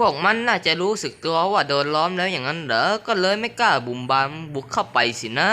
พวกมันน่าจะรู้สึกตัวว่าโดนล้อมแล้วอย่างนั้นเหรอ ก็เลยไม่กล้าบุมบามบุกเข้าไปสินะ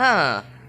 ฮะ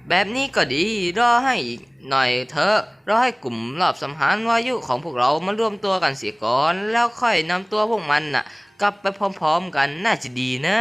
แบบนี้ก็ดีรอให้อีกหน่อยเถอะรอให้กลุ่มรอบสังหารวายุของพวกเรามารวมตัวกันเสียก่อน แล้วค่อยนำตัวพวกมันน่ะ กลับไปพร้อมๆกันน่าจะดีนะ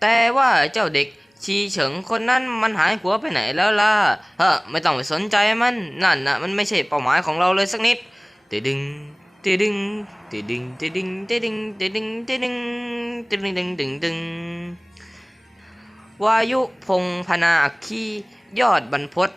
แต่ว่าเจ้าเด็กชีเฉิงคนนั้นมันหายหัวไปไหนแล้วล่ะเฮ้ไม่ต้องไปสนใจมันนั่นน่ะมันไม่ใช่เป้าหมายของเราเลยสักนิด ติดึงติดึงติดึงติดึงติดึงติดึงติดึงติดึงดึงดึงดึงวายุพงพนาอัคคียอดบรรพต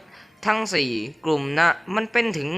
ทั้งสี่กลุ่มนะมันเป็นถึง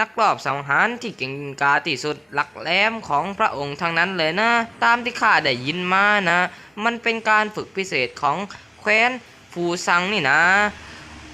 นักรอบสังหารที่เก่งกาที่สุดหลักแหลมของพระองค์ทั้งนั้นเลยนะ ตามที่ข้าได้ยินมานะ มันเป็นการฝึกพิเศษของแคว้นฟูซังนี่นะ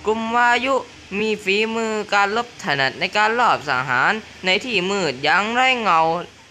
กลุ่มวายุมีฝีมือการลบถนัดในการลอบสังหารในที่มืดอย่างไรเงา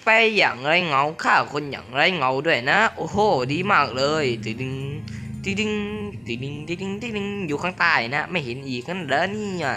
ไปอย่างไรเงาฆ่าคนอย่างไรเงาด้วยนะ โอ้โห ดีมากเลยติดึงติดึงติดึงติดึงติดึงอยู่ข้างใต้นะ ไม่เห็นอีกนั่นเหรอเนี่ย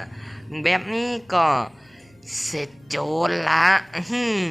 แบบนี้ก็เสร็จโจรละฮึม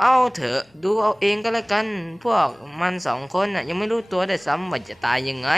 เอาเถอะดูเอาเองก็แล้วกัน พวกมันสองคนน่ะยังไม่รู้ตัวได้วยซ้ำว่าจะตายยังไง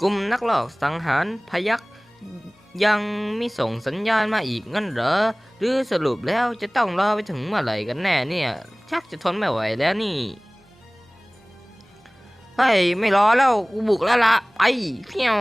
กลุ่มนักลอบสังหารพยักยังไม่ส่งสัญญาณมาอีกงั้นเหรอ หรือสรุปแล้วจะต้องรอไปถึงเมื่อไหร่กันแน่เนี่ย ชักจะทนไม่ไหวแล้วนี่เฮ้ยไม่รอแล้วกูบุกแล้วละไปเพี้ยว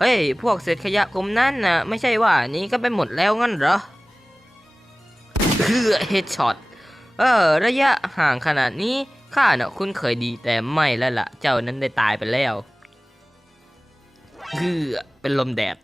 เฮ้ยพวกเศษขยะกลุ่มนั้นนะไม่ใช่ว่านี้ก็ไปหมดแล้วงั้นเหรอคือเฮดช็อตเออ ระยะห่างขนาดนี้ข้าเน่ะคุ้นเคยดีแต่ไม่แล้วล่ะ เจ้านั้นได้ตายไปแล้ว คือเป็นลมแดด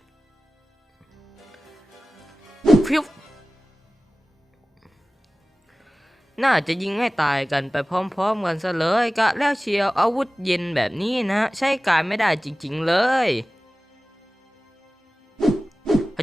ฟิวน่าจะยิงให้ตายกันไปพร้อมๆกันซะเลยกะแล้วเชียวอาวุธเย็นแบบนี้นะ ใช้การไม่ได้จริง ๆ เลย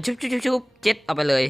ชุบชุบชุบชุบเจ็ดเอาไปเลย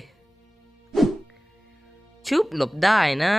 ชุบหลบได้นะ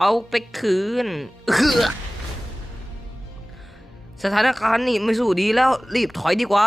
เอาไปคืนเอื้อ สถานการณ์นี่ไม่สู้ดีแล้วรีบถอยดีกว่า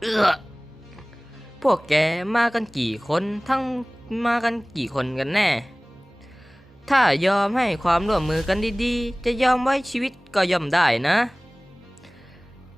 เออพวกแกมากันกี่คนทั้งมากันกี่คนกันแน่ ถ้ายอมให้ความร่วมมือกันดีๆ จะยอมไว้ชีวิตก็ยอมได้นะ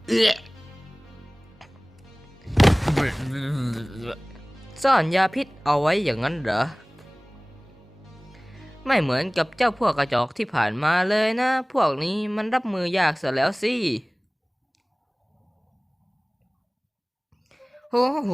เออซ่อนยาพิษเอาไว้อย่างนั้นเหรอ ไม่เหมือนกับเจ้าพวกกระจอกที่ผ่านมาเลยนะ พวกนี้มันรับมือยากเสียแล้วสิโอ้โห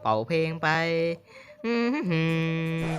เป่าเพลงไปอืม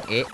เอ๊ะ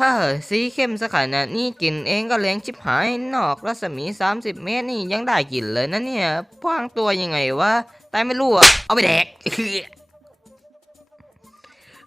ฮ้สีเข้มสักขนาดนี้กลิ่นเองก็แรงชิบหายนอกรัศมี 30 เมตรนี่ยังได้กลิ่นเลยนะเนี่ยพวางตัวยังไงวะตายไม่รู้อะเอาไปแดก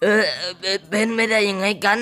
เออเป็นไม่ได้ยังไงกัน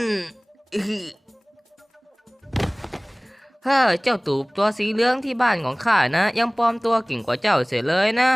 เฮ้อเจ้าตูบตัวสีเหลืองที่บ้านของข้านะ ยังปลอมตัวเก่งกว่าเจ้าเสียเลยนะ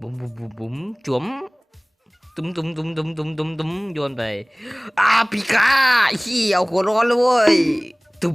บุ๋มบุ๋มบุ๋มบุ๋มจุ๋มตุ้มตุ้มตุ้มตุ้มตุ้มตุ้มตุ้มโยนไปอาปิกาเฮียหัวร้อนเลยเว้ยตุ้ม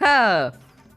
เฮ้อ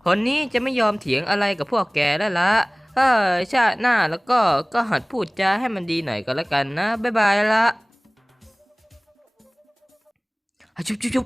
คนนี้จะไม่ยอมเถียงอะไรกับพวกแกแล้วละเฮ้อชาติหน้าแล้วก็ก็หัดพูดจาให้มันดีหน่อยก็แล้วกันนะ บ๊ายบายละ อะชุบชุบชุบ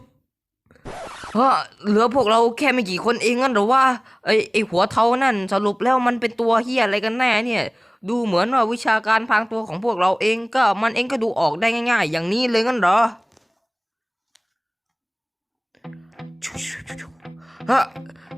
เฮ้อเหลือพวกเราแค่ไม่กี่คนเองงั้นหรอวะไอไอหัวเทานั่นสรุปแล้วมันเป็นตัวเฮียอะไรกันแน่เนี่ย ดูเหมือนว่าวิชาการพางตัวของพวกเราเองก็มันเองก็ดูออกได้ง่าย ๆ อย่างนี้เลยงั้นเหรอฮะ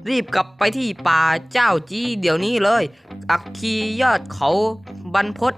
รีบกลับไปที่ป่าเจ้าจี้เดี๋ยวนี้เลย อักคียอดเขาบรรพต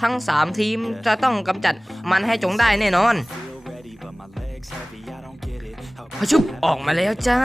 ทั้งสามทีมจะต้องกำจัดมันให้จงได้แน่นอน พชุบออกมาแล้วจ้า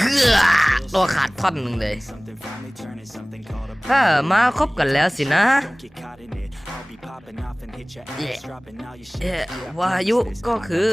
เฮือตัวขาดท่อนหนึ่งเลยถ้ามาคบกันแล้วสินะเอ่อเอ่อวายุก็คือ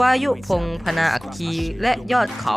วายุพงพนาอัคคีและยอดเขา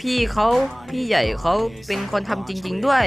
พี่เขาพี่ใหญ่เขาเป็นคนทำจริง ๆด้วย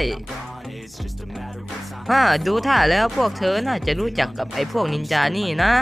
ฮ่าดูท่าแล้วพวกเธอน่าจะรู้จักกับไอ้พวกนินจานี่นะ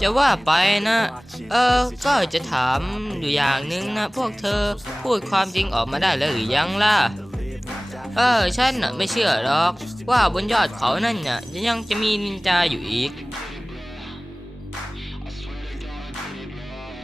จะว่าไปนะ เออก็จะถามอยู่อย่างหนึงนะ พวกเธอพูดความจริงออกมาได้แล้วหรือยังล่ะ เออฉันน่ะไม่เชื่อหรอก ว่าบนยอดเขานั่นน่ะยังจะมีนินจาอยู่อีก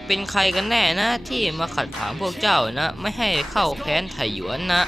เป็นใครกันแน่นะที่มาขัดขวางพวกเจ้านะ ไม่ให้เข้าแค้นไถหยวนนะ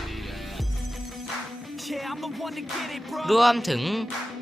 รวมถึง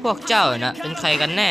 พวกเจ้านะเป็นใครกันแน่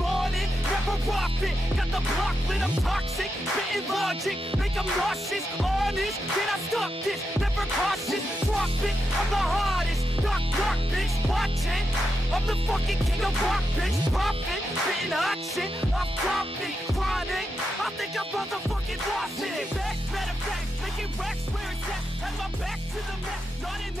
the block, lit up toxic, bitten logic, make them nauseous, honest, can I stop this? Never cautious, drop it, I'm the hardest, knock, knock, bitch, watch it, I'm the fucking king of rock, bitch, profit, bitten hot shit, I'm dropping, chronic, I think I'm motherfucking lost it, back, better, of making racks where it's at, have my back to the map, not in that.